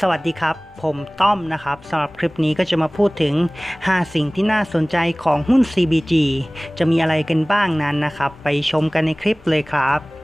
สวัสดีครับ ผมต้อมนะครับสำหรับคลิปนี้ก็จะมาพูดถึง 5 สิ่งที่น่าสนใจของหุ้น CBG จะมีอะไรกันบ้างนั้นนะครับ ไปชมกันในคลิปเลยครับ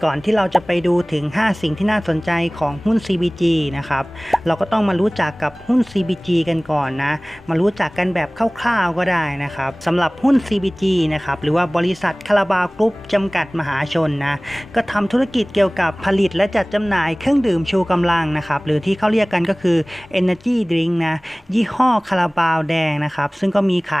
ก่อนที่เราจะไปดูถึง 5 สิ่งที่น่าสนใจของหุ้น CBG นะครับ เราก็ต้องมารู้จักกับหุ้น CBG กันก่อนนะ มารู้จักกันแบบคร่าวๆก็ได้นะครับสำหรับหุ้น CBG นะครับ หรือว่าบริษัทคาราบาวกรุ๊ปจำกัดมหาชนนะ ก็ทำธุรกิจเกี่ยวกับผลิตและจัดจำหน่ายเครื่องดื่มชูกำลังนะครับ หรือที่เขาเรียกกันก็คือ Energy Drink นะ ยี่ห้อคาราบาวแดงนะครับ ซึ่งก็มีขา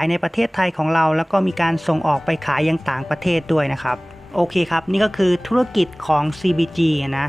ยในประเทศไทยของเรา แล้วก็มีการส่งออกไปขายยังต่างประเทศด้วยนะครับ โอเคครับ นี่ก็คือธุรกิจของ CBG นะ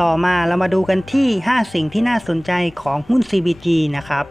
ต่อมาเรามาดูกันที่ 5 สิ่งที่น่าสนใจของหุ้น CBG นะครับ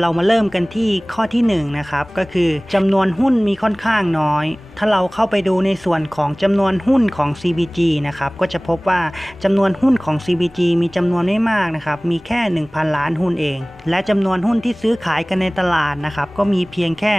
เรามาเริ่มกันที่ข้อที่1นะครับก็คือจำนวนหุ้นมีค่อนข้างน้อยถ้าเราเข้าไปดูในส่วนของจำนวนหุ้นของ CBG นะครับ ก็จะพบว่าจำนวนหุ้นของ CBG มีจำนวนไม่มากนะครับ มีแค่ 1,000 ล้านหุ้นเอง และจำนวนหุ้นที่ซื้อขายกันในตลาดนะครับ ก็มีเพียงแค่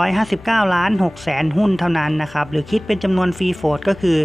259 ล้าน6แสนหุ้นเท่านั้นนะครับ หรือคิดเป็นจำนวนฟรีโฟดก็คือ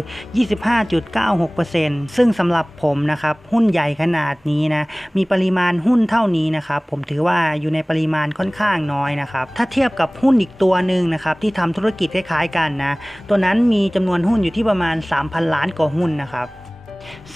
25.96%ซึ่งสำหรับผมนะครับ หุ้นใหญ่ขนาดนี้นะ มีปริมาณหุ้นเท่านี้นะครับ ผมถือว่าอยู่ในปริมาณค่อนข้างน้อยนะครับ ถ้าเทียบกับหุ้นอีกตัวหนึ่งนะครับที่ทำธุรกิจคล้ายกันนะ ตัวนั้นมีจำนวนหุ้นอยู่ที่ประมาณ 3,000 ล้านกว่าหุ้นนะครับ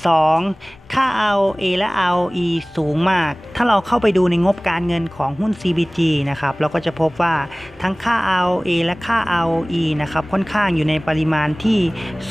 2. ค่า ROA และ ROE สูงมาก ถ้าเราเข้าไปดูในงบการเงินของหุ้น CBG นะครับเราก็จะพบว่าทั้งค่า ROA และค่า ROE นะครับค่อนข้างอยู่ในปริมาณที่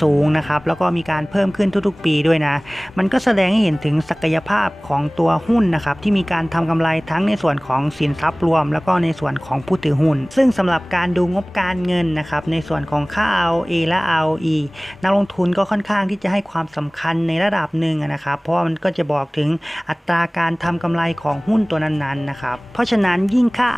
สูงนะครับแล้วก็มีการเพิ่มขึ้นทุกๆ ปีด้วยนะ มันก็แสดงให้เห็นถึงศักยภาพของตัวหุ้นนะครับที่มีการทำกำไรทั้งในส่วนของสินทรัพย์รวม แล้วก็ในส่วนของผู้ถือหุ้น ซึ่งสำหรับการดูงบการเงินนะครับในส่วนของค่า ROA และ ROE นักลงทุนก็ค่อนข้างที่จะให้ความสำคัญในระดับหนึ่งนะครับเพราะราะมันก็จะบอกถึงอัตราการทำกำไรของหุ้นตัวนั้นๆนะครับ เพราะฉะนั้นยิ่งค่า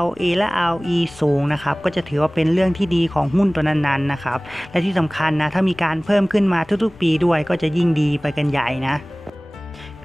ROA และ ROE สูงนะครับ ก็จะถือว่าเป็นเรื่องที่ดีของหุ้นตัวนั้นๆนะครับ และที่สำคัญนะ ถ้ามีการเพิ่มขึ้นมาทุกๆ ปีด้วยก็จะยิ่งดีไปกันใหญ่นะ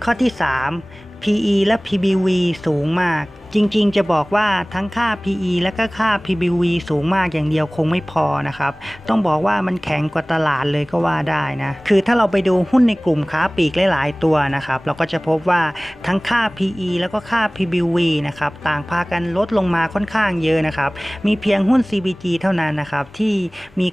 ข้อที่ 3 PE และ PBV สูงมาก จริงๆ จะบอกว่าทั้งค่า PE และก็ค่า PBV สูงมากอย่างเดียวคงไม่พอนะครับ ต้องบอกว่ามันแข็งกว่าตลาดเลยก็ว่าได้นะ คือถ้าเราไปดูหุ้นในกลุ่มค้าปลีกหลายๆตัวนะครับ เราก็จะพบว่าทั้งค่า PE แล้วก็ค่า PBV นะครับต่างพากันลดลงมาค่อนข้างเยอะนะครับ มีเพียงหุ้น CBG เท่านั้นนะครับที่มี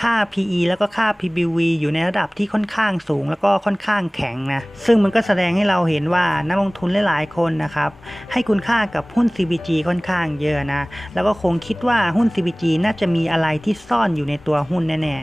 ค่า PE แล้วก็ค่า PBV อยู่ในระดับที่ค่อนข้างสูง แล้วก็ค่อนข้างแข็งนะ ซึ่งมันก็แสดงให้เราเห็นว่านักลงทุนหลายๆคนนะครับให้คุณค่ากับหุ้น CBG ค่อนข้างเยอะนะ แล้วก็คงคิดว่าหุ้น CBG น่าจะมีอะไรที่ซ่อนอยู่ในตัวหุ้นแน่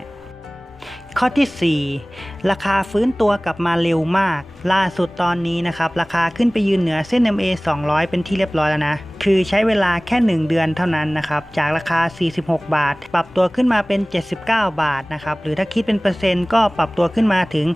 ๆ ข้อที่ 4 ราคาฟื้นตัวกลับมาเร็วมาก ล่าสุดตอนนี้นะครับ ราคาขึ้นไปยืนเหนือเส้น MA 200 เป็นที่เรียบร้อยแล้วนะ คือใช้เวลาแค่ 1 เดือนเท่านั้นนะครับ จากราคา 46 บาท ปรับตัวขึ้นมาเป็น 79 บาทนะครับ หรือถ้าคิดเป็นเปอร์เซ็นต์ก็ปรับตัวขึ้นมาถึง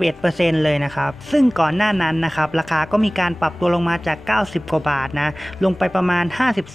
41%เลยนะครับ ซึ่งก่อนหน้านั้นนะครับ ราคาก็มีการปรับตัวลงมาจาก 90 กว่าบาทนะ ลงไปประมาณ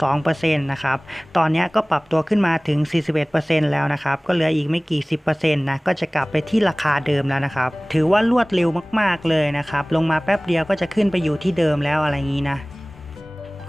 52%นะครับ ตอนนี้ก็ปรับตัวขึ้นมาถึง 41%แล้วนะครับ ก็เหลืออีกไม่กี่ 10%นะ ก็จะกลับไปที่ราคาเดิมแล้วนะครับ ถือว่ารวดเร็วมากๆเลยนะครับ ลงมาแป๊บเดียวก็จะขึ้นไปอยู่ที่เดิมแล้วอะไรอย่างนี้นะ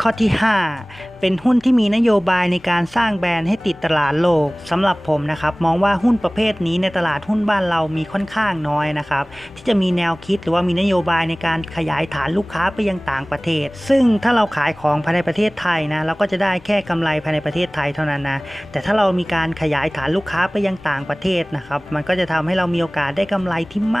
ข้อที่ 5 เป็นหุ้นที่มีนโยบายในการสร้างแบรนด์ให้ติดตลาดโลกสำหรับผมนะครับ มองว่าหุ้นประเภทนี้ในตลาดหุ้นบ้านเรามีค่อนข้างน้อยนะครับ ที่จะมีแนวคิดหรือว่ามีนโยบายในการขยายฐานลูกค้าไปยังต่างประเทศ ซึ่งถ้าเราขายของภายในประเทศไทยนะเราก็จะได้แค่กำไรภายในประเทศไทยเท่านั้นนะแต่ถ้าเรามีการขยายฐานลูกค้าไปยังต่างประเทศนะครับมันก็จะทำให้เรามีโอกาสได้กำไรที่ม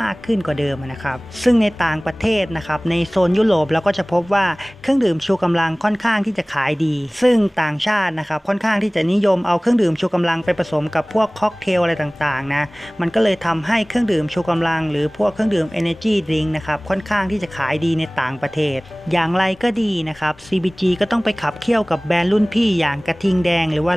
ากขึ้นกว่าเดิมนะครับซึ่งในต่างประเทศนะครับในโซนยุโรปเราก็จะพบว่าเครื่องดื่มชูกำลังค่อน่อนข้างที่จะขายดี ซึ่งต่างชาตินะครับค่อนข้างที่จะนิยมเอาเครื่องดื่มชูกำลังไปผสมกับพวกค็อกเทลอะไรต่างๆนะมันก็เลยทำให้เครื่องดื่มชูกำลัง หรือพวกเครื่องดื่ม Energy Drink นะครับค่อนข้างที่จะขายดีในต่างประเทศ อย่างไรก็ดีนะครับ CBG ก็ต้องไปขับเคี่ยวกับแบรนด์รุ่นพี่อย่างกระทิงแดงหรือว่า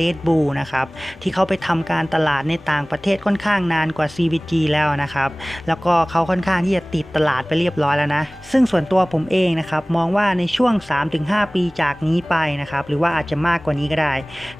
Red Bull นะครับที่เขาไปทำการตลาดในต่างประเทศค่อนข้างนานกว่า CBG แล้วนะครับแล้วก็เขาค่อนข้างที่จะติดตลาดไปเรียบร้อยแล้วนะซึ่งส่วนตัวผมเองนะครับมองว่าในช่วง 3-5 ปีจากนี้ไปนะครับ หรือว่าอาจจะมากกว่านี้ก็ได้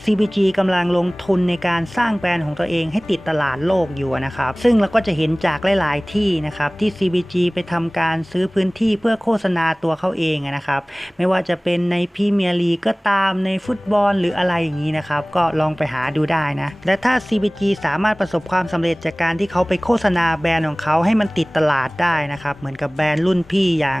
CBG กำลังลงทุนในการสร้างแบรนด์ของตัวเองให้ติดตลาดโลกอยู่นะครับ ซึ่งเราก็จะเห็นจากหลาย ๆ ที่นะครับที่ CBG ไปทำการซื้อพื้นที่เพื่อโฆษณาตัวเขาเองนะครับ ไม่ว่าจะเป็นในพรีเมียร์ลีกก็ตามในฟุตบอลหรืออะไรอย่างนี้นะครับ ก็ลองไปหาดูได้นะ และถ้า CBG สามารถประสบความสำเร็จจากการที่เขาไปโฆษณาแบรนด์ของเขาให้มันติดตลาดได้นะครับ เหมือนกับแบรนด์รุ่นพี่อย่าง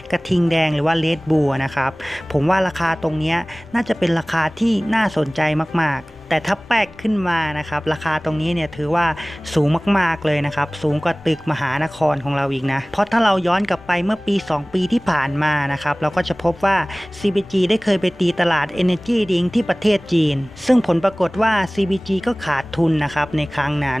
กระทิงแดงหรือว่าเลดบูนะครับ ผมว่าราราคาตรงนี้น่าจะเป็นราคาที่น่าสนใจมากๆ แต่ถ้าแป๊กขึ้นมานะครับ ราคาตรงนี้เนี่ยถือว่าสูงมากๆเลยนะครับ สูงกว่าตึกมหานครของเราอีกนะ เพราะถ้าเราย้อนกลับไปเมื่อปี 2 ปีที่ผ่านมานะครับ เราก็จะพบว่า CBG ได้เคยไปตีตลาด Energy Drink ที่ประเทศจีน ซึ่งผลปรากฏว่า CBG ก็ขาดทุนนะครับในครั้งนั้น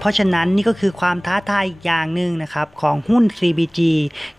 เพราะฉะนั้นนี่ก็คือความท้าทายอีกอย่างหนึ่งนะครับของหุ้น CBG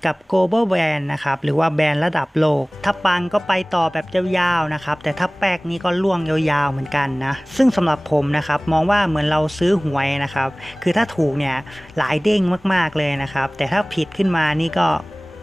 กับ Global Brand นะครับหรือว่าแบรนด์ระดับโลก ถ้าปังก็ไปต่อแบบยาวๆนะครับแต่ถ้าแป๊กนี่ก็ล่วงยาวๆเหมือนกันนะซึ่งึ่งสำหรับผมนะครับมองว่าเหมือนเราซื้อหวยนะครับ คือถ้าถูกเนี่ยหลายเด้งมากๆเลยนะครับ แต่ถ้าผิดขึ้นมานี่ก็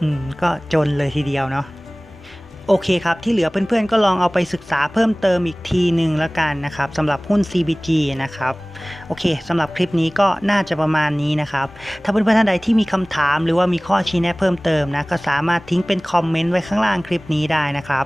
อืมก็จนเลยทีเดียวเนาะโอเคครับ ที่เหลือเพื่อนๆก็ลองเอาไปศึกษาเพิ่มเติมอีกทีหนึ่งแล้วกันนะครับสำหรับหุ้น CBG นะครับ โอเคสำหรับคลิปนี้ก็น่าจะประมาณนี้นะครับ ถ้าเพื่อนๆท่านใดที่มีคำถามหรือว่ามีข้อชี้แนะเพิ่มเติมนะ ก็สามารถทิ้งเป็นคอมเมนต์ไว้ข้างล่างคลิปนี้ได้นะครับ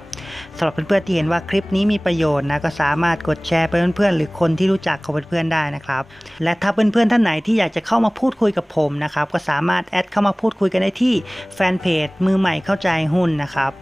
สำหรับเพื่อนๆที่เห็นว่าคลิปนี้มีประโยชน์นะก็สามารถกดแชร์ไปเพื่อนๆหรือคนที่รู้จักของเพื่อนๆได้นะครับ และถ้าเพื่อนๆท่านไหนที่อยากจะเข้ามาพูดคุยกับผมนะครับก็สามารถแอดเข้ามาพูดคุยกันได้ที่แฟนเพจมือใหม่เข้าใจหุ้นนะครับ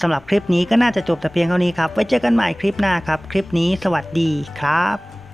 สำหรับคลิปนี้ก็น่าจะจบแต่เพียงเท่านี้ครับไว้เจอกันใหม่คลิปหน้าครับ คลิปนี้สวัสดีครับ